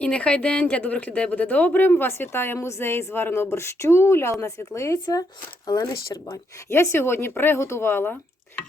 І нехай день для добрих людей буде добрим. Вас вітає музей звареного борщу, лялна світлиця, Олена Щербань. Я сьогодні приготувала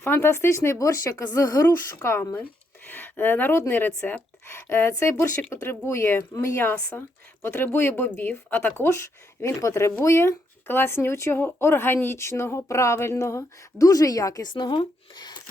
фантастичний борщик з грушками. Е, Народний рецепт. Е, Цей борщик потребує м'яса, потребує бобів, а також він потребує класнючого, органічного, правильного, дуже якісного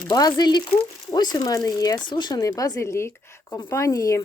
базиліку. Ось у мене є сушений базилік компанії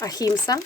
Ахімса.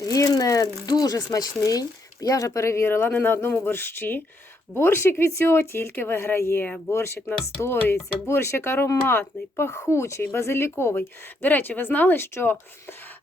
Він е, дуже смачний. Я вже перевірила не на одному борщі. Борщик від цього тільки виграє. Борщик настоюється, борщик ароматний, пахучий, базиліковий. До речі, ви знали, що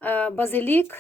е, базилік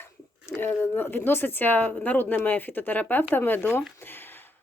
е, відноситься народними фітотерапевтами до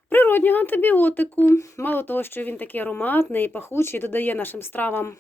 природнього антибіотику. Мало того, що він такий ароматний, пахучий, додає нашим стравам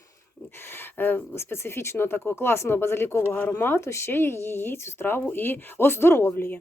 специфічного такого класного базилікового аромату, ще її цю страву і оздоровлює.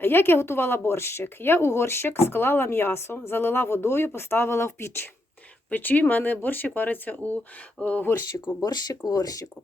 Як я готувала борщик? Я у горщик склала м'ясо, залила водою, поставила в піч. В печі в мене борщик вариться у е, горщику, борщик у горщику.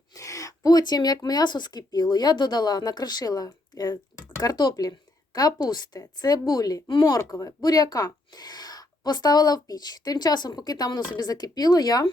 Потім, як м'ясо скипіло, я додала, накришила е, картоплі, капусти, цибулі, моркви, буряка. Поставила в піч. Тим часом, поки там воно собі закипіло, я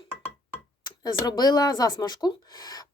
зробила засмажку.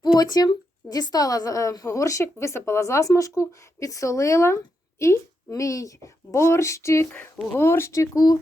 Потім дістала е, горщик, висипала засмажку, підсолила і мій борщик у горщику.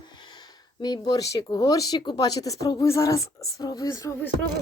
Мій борщик у горщику. Бачите, спробую зараз. Спробую, спробую, спробую.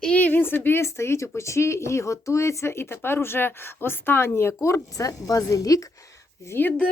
І він собі стоїть у печі і готується. І тепер уже останній акорд це базилік від,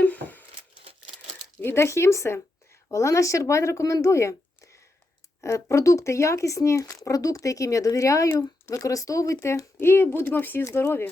від Ахімси. Олена Щербань рекомендує. Е, Продукти якісні, продукти, яким я довіряю. Використовуйте і будьмо всі здорові.